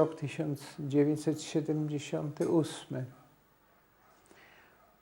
Rok 1978.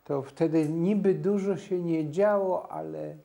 To wtedy niby dużo się nie działo, ale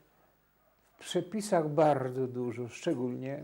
w przepisach bardzo dużo. Szczególnie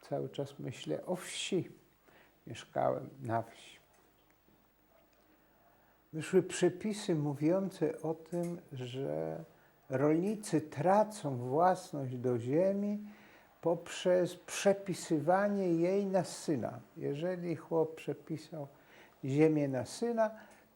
cały czas myślę o wsi. Mieszkałem na wsi. Wyszły przepisy mówiące o tym, że rolnicy tracą własność do ziemi poprzez przepisywanie jej na syna. Jeżeli chłop przepisał ziemię na syna,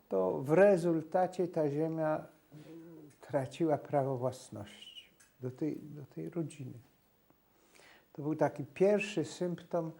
to w rezultacie ta ziemia traciła prawo własności do tej, do tej rodziny. To był taki pierwszy symptom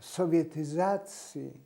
sowietyzacji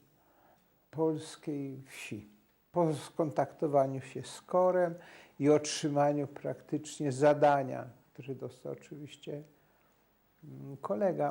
polskiej wsi. Po skontaktowaniu się z Korem i otrzymaniu praktycznie zadania, które dostał oczywiście kolega,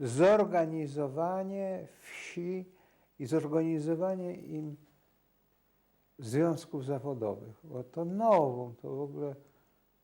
zorganizowanie wsi i zorganizowanie im związków zawodowych. Bo to nową, to w ogóle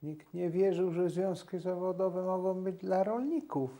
nikt nie wierzył, że związki zawodowe mogą być dla rolników.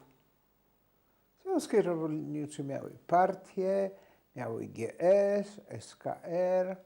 Związki rolnicze miały partie, miały GS, SKR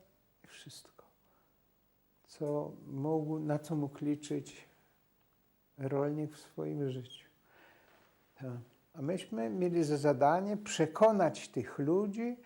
i wszystko, co mógł, na co mógł liczyć rolnik w swoim życiu. A myśmy mieli za zadanie przekonać tych ludzi,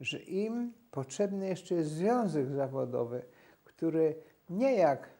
że im potrzebny jeszcze jest związek zawodowy, który nie jak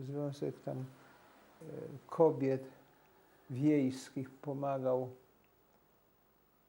związek tam e, kobiet wiejskich pomagał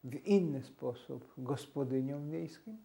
w inny sposób gospodyniom wiejskim,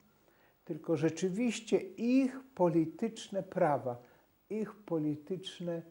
tylko rzeczywiście ich polityczne prawa, ich polityczne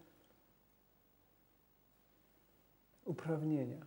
uprawnienia.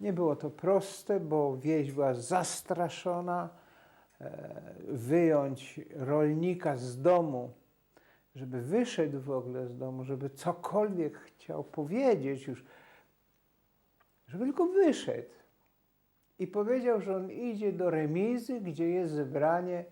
Nie było to proste, bo wieś była zastraszona. E, wyjąć rolnika z domu, żeby wyszedł w ogóle z domu, żeby cokolwiek chciał powiedzieć już, żeby tylko wyszedł i powiedział, że on idzie do remizy, gdzie jest zebranie.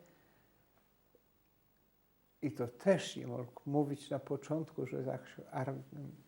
I to też nie mógł mówić na początku, że jest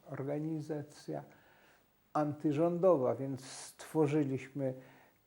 organizacja antyrządowa, więc stworzyliśmy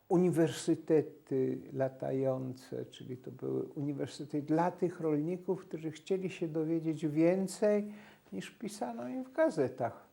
uniwersytety latające, czyli to były uniwersytety dla tych rolników, którzy chcieli się dowiedzieć więcej niż pisano im w gazetach.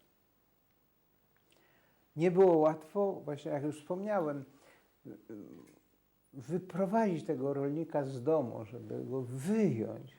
Nie było łatwo, właśnie jak już wspomniałem, wyprowadzić tego rolnika z domu, żeby go wyjąć,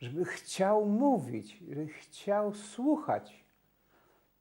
żeby chciał mówić, żeby chciał słuchać.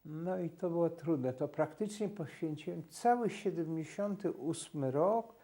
No i to było trudne. To praktycznie poświęciłem cały 78 rok,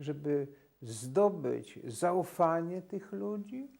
żeby zdobyć zaufanie tych ludzi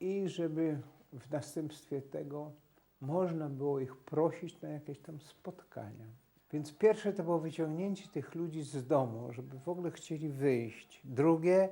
i żeby w następstwie tego można było ich prosić na jakieś tam spotkania. Więc pierwsze to było wyciągnięcie tych ludzi z domu, żeby w ogóle chcieli wyjść. Drugie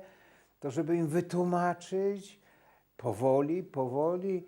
to, żeby im wytłumaczyć powoli, powoli,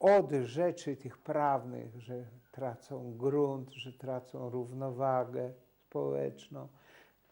od rzeczy tych prawnych, że tracą grunt, że tracą równowagę społeczną,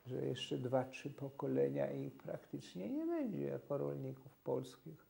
że jeszcze dwa, trzy pokolenia ich praktycznie nie będzie jako rolników polskich.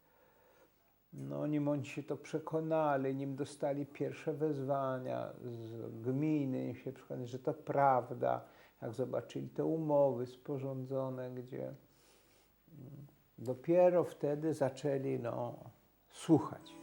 No, nim oni się to przekonali, nim dostali pierwsze wezwania z gminy, się przekonali, że to prawda, jak zobaczyli te umowy sporządzone, gdzie mm, dopiero wtedy zaczęli no, słuchać.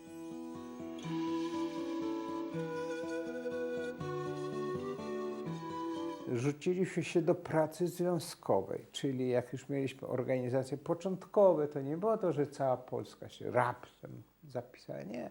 Rzuciliśmy się do pracy związkowej, czyli jak już mieliśmy organizacje początkowe, to nie było to, że cała Polska się raptem zapisała, nie.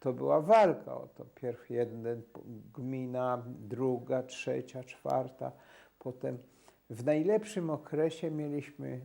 To była walka o to. Pierw jedna gmina, druga, trzecia, czwarta. Potem w najlepszym okresie mieliśmy,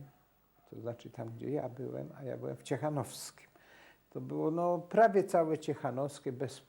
to znaczy tam, gdzie ja byłem, a ja byłem w Ciechanowskim. To było no, prawie całe Ciechanowskie bez,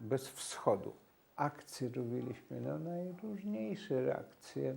bez wschodu akcje robiliśmy, no najróżniejsze akcje.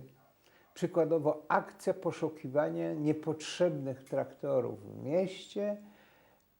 Przykładowo akcja poszukiwania niepotrzebnych traktorów w mieście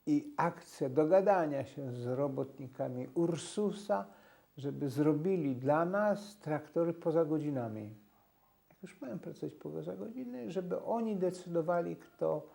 i akcja dogadania się z robotnikami Ursusa, żeby zrobili dla nas traktory poza godzinami. Jak już mają pracować poza godziny, żeby oni decydowali kto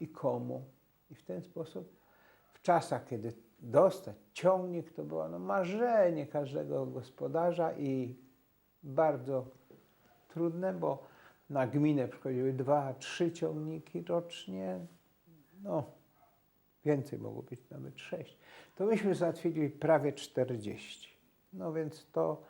i komu. I w ten sposób w czasach, kiedy dostać ciągnik to było no, marzenie każdego gospodarza i bardzo trudne, bo Na gminę przychodziły dwa, trzy ciągniki rocznie. No, więcej mogło być nawet sześć. To myśmy załatwili prawie 40. No więc to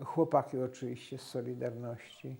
e, chłopaki oczywiście z Solidarności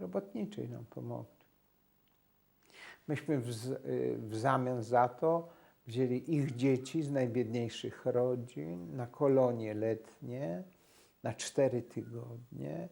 Robotniczej nam pomogli. Myśmy w, y, w zamian za to wzięli ich dzieci z najbiedniejszych rodzin na kolonie letnie na cztery tygodnie,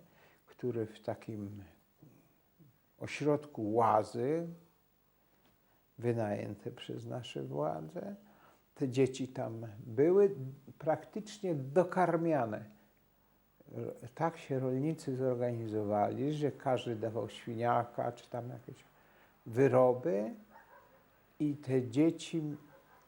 które w takim ośrodku łazy wynajęte przez nasze władze. Te dzieci tam były praktycznie dokarmiane. Tak się rolnicy zorganizowali, że każdy dawał świniaka czy tam jakieś wyroby i te dzieci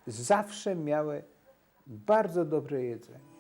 zawsze miały bardzo dobre jedzenie.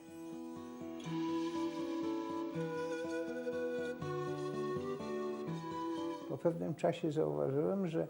Po pewnym czasie zauważyłem, że,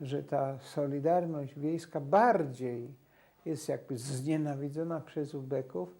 że ta solidarność wiejska bardziej jest jakby znienawidzona przez ubeków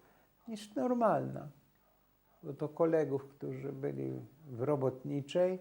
niż normalna. Bo to kolegów, którzy byli w robotniczej,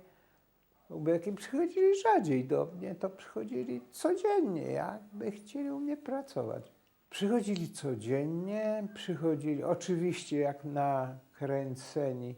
ubeki przychodzili rzadziej do mnie, to przychodzili codziennie, jakby chcieli u mnie pracować. Przychodzili codziennie, przychodzili, oczywiście jak nakręceni,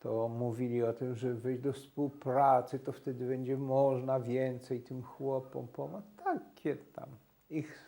to mówili o tym, że wyjść do współpracy, to wtedy będzie można więcej tym chłopom pomóc. Takie tam ich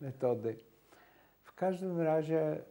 metody. W każdym razie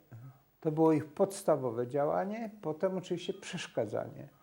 to było ich podstawowe działanie, potem oczywiście przeszkadzanie.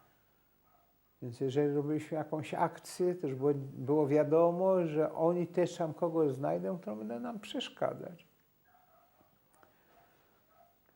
Więc jeżeli robiliśmy jakąś akcję, już było, było wiadomo, że oni też tam kogoś znajdą, kto będzie nam przeszkadzać.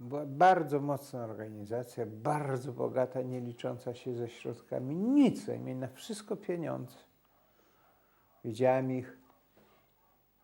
Była bardzo mocna organizacja, bardzo bogata, nie licząca się ze środkami. Nic, mieli na wszystko pieniądze. Widziałem ich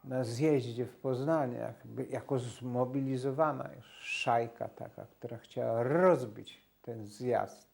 na zjeździe w Poznaniu, jakby, jako zmobilizowana szajka taka, która chciała rozbić ten zjazd.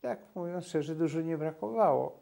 Tak mówiąc szczerze, dużo nie brakowało.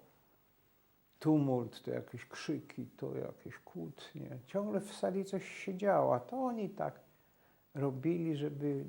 Tumult, to jakieś krzyki, to jakieś kłótnie. Ciągle w sali coś się działo, a to oni tak robili, żeby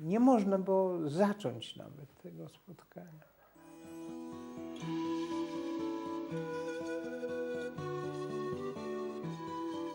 nie można było zacząć nawet tego spotkania.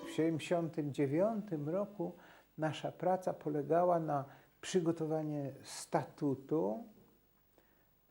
W 1979 roku nasza praca polegała na przygotowaniu statutu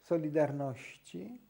Solidarności,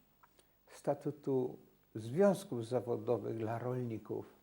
statutu związków zawodowych dla rolników.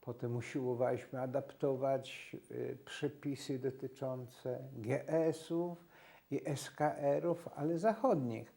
Potem usiłowaliśmy adaptować y, przepisy dotyczące GS-ów i SKR-ów, ale zachodnich,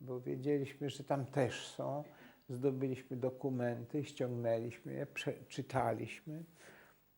bo wiedzieliśmy, że tam też są. Zdobyliśmy dokumenty, ściągnęliśmy je, przeczytaliśmy,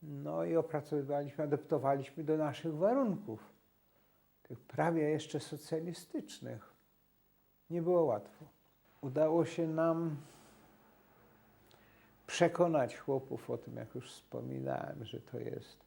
no i opracowywaliśmy, adaptowaliśmy do naszych warunków, tych prawie jeszcze socjalistycznych. Nie było łatwo. Udało się nam przekonać chłopów o tym, jak już wspominałem, że to jest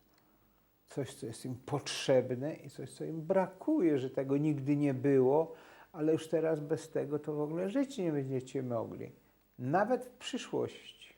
coś, co jest im potrzebne i coś, co im brakuje, że tego nigdy nie było, ale już teraz bez tego to w ogóle żyć nie będziecie mogli. Nawet w przyszłości.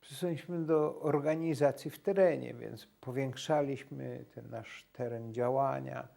Przystąpiliśmy do organizacji w terenie, więc powiększaliśmy ten nasz teren działania.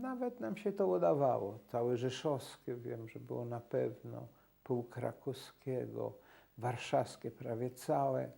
Nawet nam się to udawało. Całe Rzeszowskie wiem, że było na pewno, pół krakowskiego, warszawskie prawie całe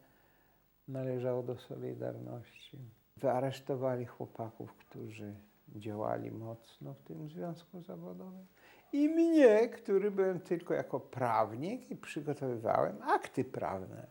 należało do Solidarności. Wyaresztowali chłopaków, którzy działali mocno w tym związku zawodowym. I mnie, który byłem tylko jako prawnik i przygotowywałem akty prawne.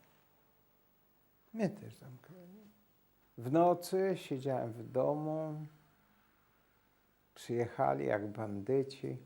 Mnie też zamknęli. W nocy siedziałem w domu, przyjechali jak bandyci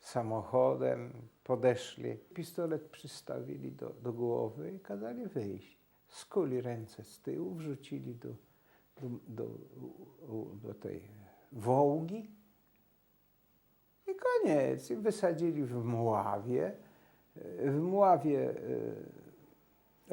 samochodem, podeszli, pistolet przystawili do, do głowy i kazali wyjść. Skuli ręce z tyłu, wrzucili do, do, do, do tej wołgi i koniec. I wysadzili w Mławie. W Mławie e,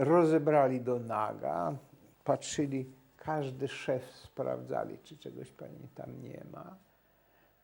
rozebrali do naga, patrzyli, każdy szef sprawdzali, czy czegoś pani tam nie ma.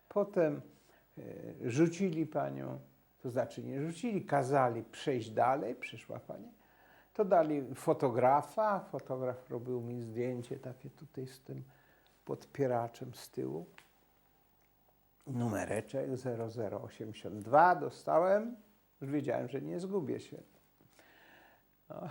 Potem e, rzucili panią, to znaczy nie rzucili, kazali przejść dalej, przyszła pani. To dali fotografa, fotograf robił mi zdjęcie takie tutaj z tym podpieraczem z tyłu. numereczek 0082 dostałem. Już wiedziałem, że nie zgubię się. No,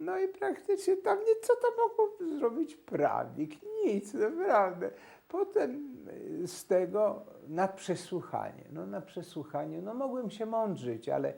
no i praktycznie tam nie, co tam mógł zrobić prawnik? Nic, naprawdę. Potem y, z tego na przesłuchanie. No na przesłuchanie, no mogłem się mądrzyć, ale,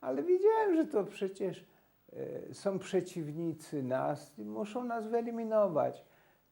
ale widziałem, że to przecież y, są przeciwnicy nas i muszą nas wyeliminować.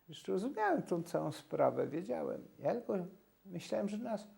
Już rozumiałem tą całą sprawę, wiedziałem. Ja tylko myślałem, że nas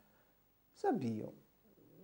zabiją.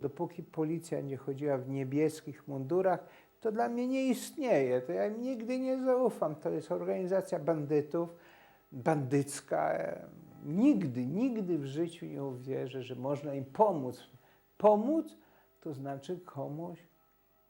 Dopóki policja nie chodziła w niebieskich mundurach, to dla mnie nie istnieje. To ja im nigdy nie zaufam. To jest organizacja bandytów, bandycka. Nigdy, nigdy w życiu nie uwierzę, że można im pomóc. Pomóc to znaczy komuś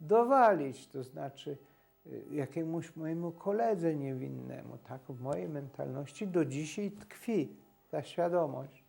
dowalić, to znaczy y, jakiemuś mojemu koledze niewinnemu. Tak w mojej mentalności do dzisiaj tkwi ta świadomość.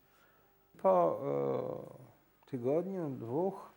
Po e, tygodniu, dwóch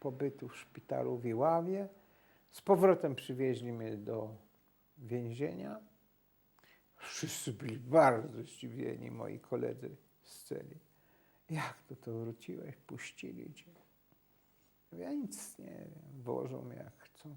pobytu w szpitalu w Iławie z powrotem przywieźli mnie do więzienia. Wszyscy byli bardzo zdziwieni, moi koledzy z celi. Jak to to wróciłeś? Puścili cię. Ja nic nie wiem, wożą mnie jak chcą.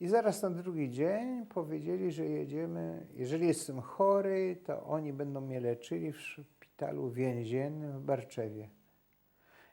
I zaraz na drugi dzień powiedzieli, że jedziemy, jeżeli jestem chory, to oni będą mnie leczyli w szpitalu więziennym w Barczewie.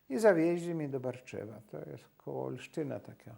I zawieźli mnie do Barczewa. To jest koło Olsztyna taka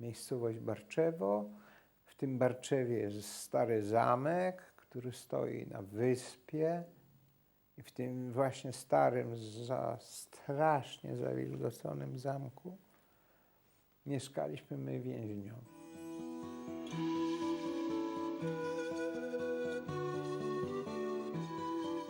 miejscowość Barczewo. Tym Barczewie jest stary zamek, który stoi na wyspie. I w tym właśnie starym, za strasznie zawilgoconym zamku mieszkaliśmy my więźniowie.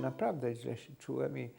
Naprawdę źle się czułem i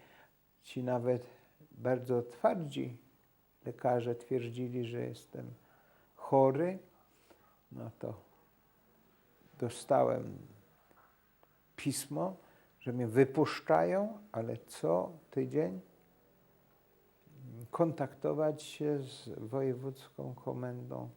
ci nawet bardzo twardzi lekarze twierdzili, że jestem chory. No to dostałem pismo, że mnie wypuszczają, ale co tydzień kontaktować się z wojewódzką komendą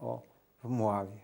MO w Mławie.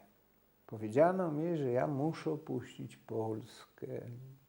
Powiedziano mi, że ja muszę opuścić Polskę.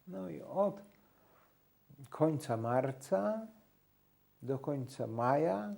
No i od końca marca do końca maja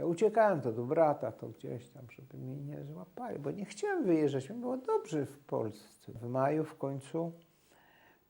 ja uciekałem to do brata, to gdzieś tam, żeby mnie nie złapali, bo nie chciałem wyjeżdżać. Mi było dobrze w Polsce. W maju w końcu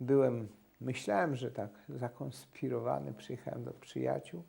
byłem, myślałem, że tak zakonspirowany, przyjechałem do przyjaciół,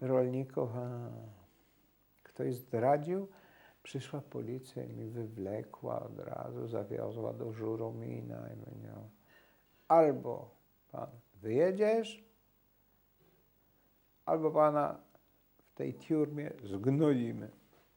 rolników, a ktoś zdradził. Przyszła policja i mi wywlekła od razu, zawiozła do Żuromina i powiedziała, albo pan wyjedziesz, albo pana w tej tiurmie zgnolimy.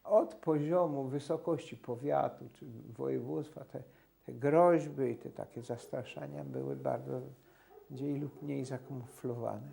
Od poziomu wysokości powiatu czy województwa te, te groźby i te takie zastraszania były bardzo mniej lub mniej zakamuflowane.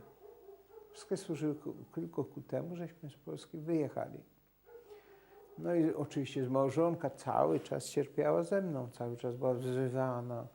Wszystkie służyły ku- tylko ku temu, żeśmy z Polski wyjechali. No i oczywiście małżonka cały czas cierpiała ze mną, cały czas była wzywana.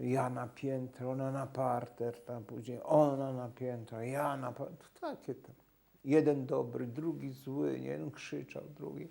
Ja na piętro, ona na parter, tam później ona na piętro, ja na parter. Takie tam. Jeden dobry, drugi zły, jeden krzyczał, drugi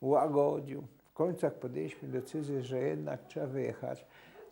łagodził. W końcu podjęliśmy decyzję, że jednak trzeba wyjechać,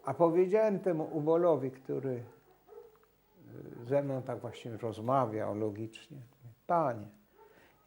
a powiedziałem temu ubolowi, który y, ze mną tak właśnie rozmawiał logicznie, panie,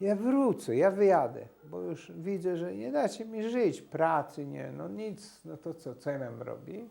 ja wrócę, ja wyjadę, bo już widzę, że nie dacie mi żyć, pracy nie, no nic, no to co, co ja mam robić?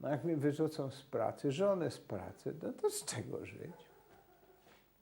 No jak mnie wyrzucą z pracy, żonę z pracy, no to z czego żyć?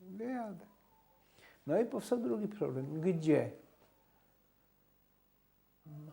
Wyjadę. No i powstał drugi problem. Gdzie? No.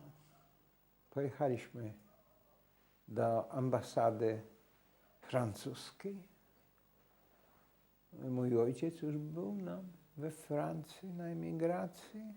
Pojechaliśmy do ambasady francuskiej. Mój ojciec już był no, we Francji na emigracji.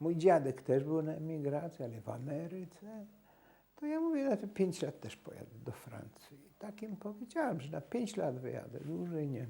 Mój dziadek też był na emigracji, ale w Ameryce. To ja mówię, na te pięć lat też pojadę do Francji. Tak im powiedziałem, że na pięć lat wyjadę, dłużej nie.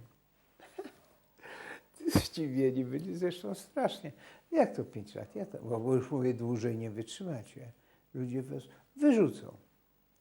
Zdziwieni byli zresztą strasznie. Jak to pięć lat? Ja to, bo już mówię, dłużej nie wytrzymacie. Ludzie was wyrzucą.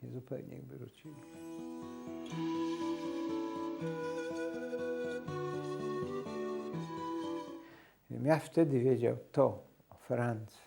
I zupełnie ich wyrzucili. Ja wtedy wiedział to o Francji,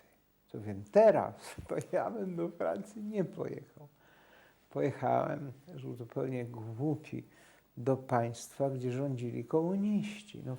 co wiem teraz, to ja bym do Francji nie pojechał. Pojechałem, zupełnie głupi, do państwa, gdzie rządzili komuniści, no,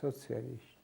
socjaliści.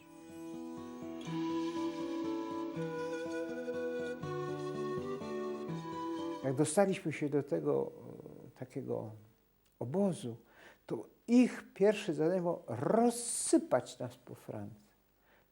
Jak dostaliśmy się do tego e, takiego obozu, to ich pierwsze zadanie było rozsypać nas po Francji.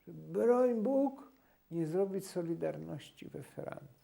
Broń Bóg, nie zrobić solidarności we Francji.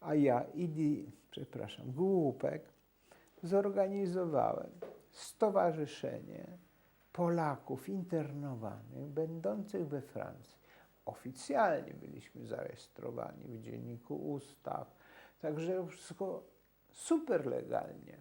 A ja, Idi, przepraszam, głupek, zorganizowałem stowarzyszenie Polaków internowanych, będących we Francji. Oficjalnie byliśmy zarejestrowani w Dzienniku Ustaw, także wszystko super legalnie.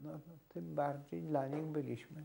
No, no, tym bardziej dla nich byliśmy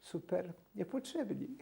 super niepotrzebni.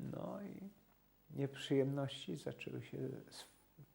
No i nieprzyjemności zaczęły się z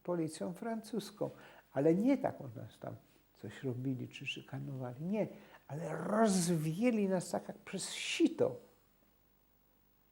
policją francuską, ale nie taką nas tam coś robili czy szykanowali, nie, ale rozwieli nas tak jak przez sito.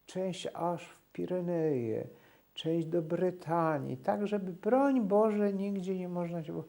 Część aż w Pireneje, część do Brytanii, tak żeby broń Boże nigdzie nie można się było.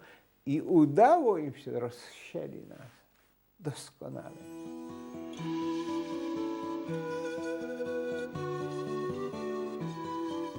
I udało im się, rozsieli nas doskonale.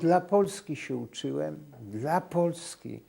Dla Polski się uczyłem, dla Polski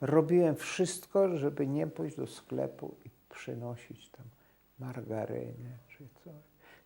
robiłem wszystko, żeby nie pójść do sklepu i przynosić tam margarynę czy coś,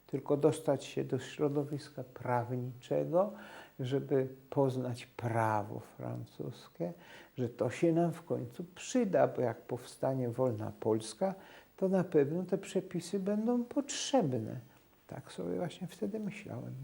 tylko dostać się do środowiska prawniczego, żeby poznać prawo francuskie, że to się nam w końcu przyda, bo jak powstanie wolna Polska, to na pewno te przepisy będą potrzebne. Tak sobie właśnie wtedy myślałem.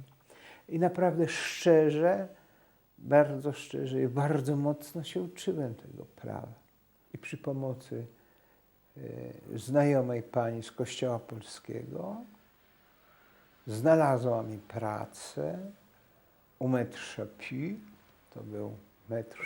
I naprawdę szczerze, bardzo szczerze i bardzo mocno się uczyłem tego prawa. I przy pomocy znajomej pani z Kościoła Polskiego znalazła mi pracę u Chapuis. To był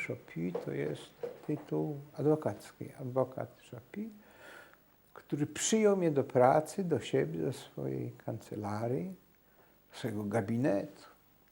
Chapuis, to jest tytuł adwokacki, adwokat Chapuis, który przyjął mnie do pracy, do siebie, do swojej kancelarii, swojego gabinetu.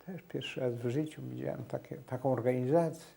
Też pierwszy raz w życiu widziałem takie, taką organizację.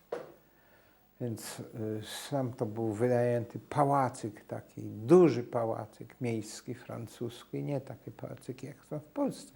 Więc y, sam to był wynajęty pałacyk, taki duży pałacyk miejski, francuski, nie takie pałacyki jak są w Polsce,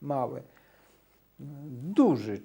małe. Duży,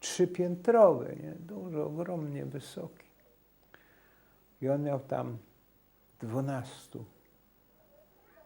trzypiętrowy, nie? duży, ogromnie wysoki. I on miał tam dwunastu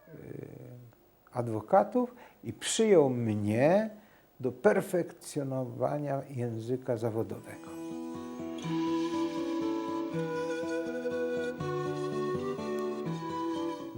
y, adwokatów i przyjął mnie do perfekcjonowania języka zawodowego.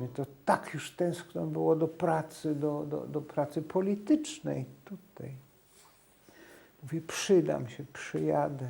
To tak już tęskno było do pracy, do, do, do pracy politycznej tutaj. Mówię, przydam się, przyjadę.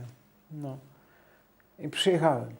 No. I przyjechałem.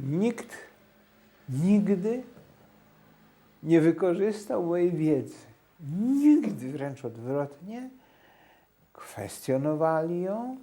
Nikt nigdy nie wykorzystał mojej wiedzy. Nigdy, wręcz odwrotnie, kwestionowali ją.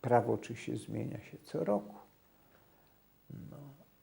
Prawo oczywiście zmienia się co roku.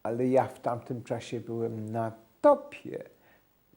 Ale ja w tamtym czasie byłem na topie.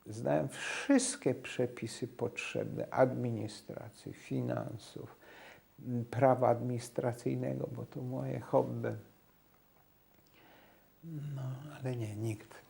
Znałem wszystkie przepisy potrzebne administracji, finansów, prawa administracyjnego, bo to moje hobby. No, ale nie, nikt.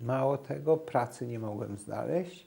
Mało tego, pracy nie mogłem znaleźć.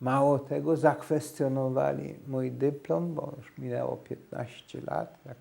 Mało tego, zakwestionowali mój dyplom, bo już minęło 15 lat, jak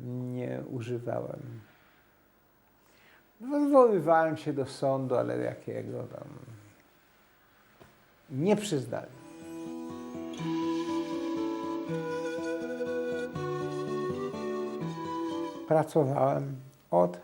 nie używałem. Odwoływałem się do sądu, ale jakiego tam nie przyznali. Pracowałem od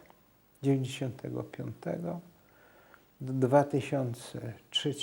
95 do 2003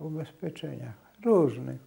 w ubezpieczeniach różnych.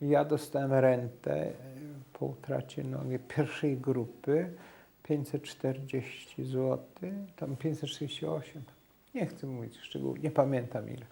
Ja dostałem rentę po utracie nogi pierwszej grupy 540 zł, tam 548, nie chcę mówić szczegółów, nie pamiętam ile.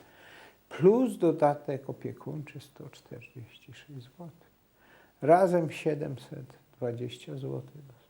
Plus dodatek opiekuńczy 146 zł. Razem 720 zł dostałem.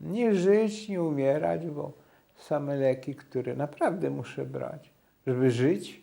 Nie żyć, nie umierać, bo same leki, które naprawdę muszę brać, żeby żyć,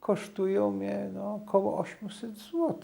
kosztują mnie no, około 800 zł.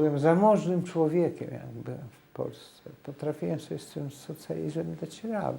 Byłem zamożnym człowiekiem, jak byłem w Polsce. Potrafiłem sobie z tym socjalizmem dać radę.